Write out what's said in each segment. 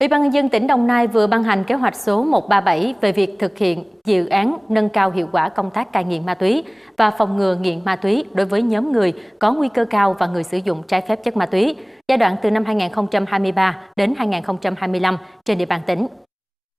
Ủy ban nhân dân tỉnh Đồng Nai vừa ban hành kế hoạch số 137 về việc thực hiện dự án nâng cao hiệu quả công tác cai nghiện ma túy và phòng ngừa nghiện ma túy đối với nhóm người có nguy cơ cao và người sử dụng trái phép chất ma túy giai đoạn từ năm 2023 đến 2025 trên địa bàn tỉnh.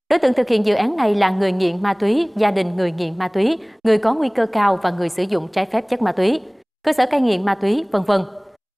Đối tượng thực hiện dự án này là người nghiện ma túy, gia đình người nghiện ma túy, người có nguy cơ cao và người sử dụng trái phép chất ma túy, cơ sở cai nghiện ma túy, vân vân.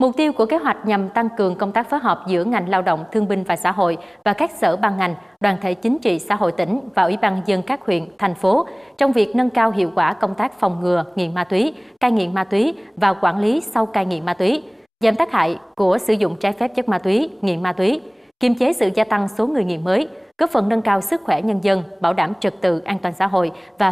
Mục tiêu của kế hoạch nhằm tăng cường công tác phối hợp giữa ngành lao động, thương binh và xã hội và các sở ban ngành, đoàn thể chính trị xã hội tỉnh và Ủy ban dân các huyện, thành phố trong việc nâng cao hiệu quả công tác phòng ngừa nghiện ma túy, cai nghiện ma túy và quản lý sau cai nghiện ma túy, giảm tác hại của sử dụng trái phép chất ma túy, nghiện ma túy, kiềm chế sự gia tăng số người nghiện mới, góp phần nâng cao sức khỏe nhân dân, bảo đảm trật tự an toàn xã hội và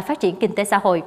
phát triển kinh tế xã hội.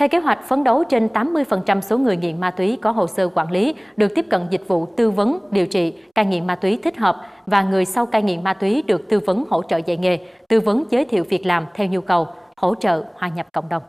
Theo kế hoạch, phấn đấu trên 80% số người nghiện ma túy có hồ sơ quản lý được tiếp cận dịch vụ tư vấn, điều trị, cai nghiện ma túy thích hợp và người sau cai nghiện ma túy được tư vấn hỗ trợ dạy nghề, tư vấn giới thiệu việc làm theo nhu cầu, hỗ trợ hòa nhập cộng đồng.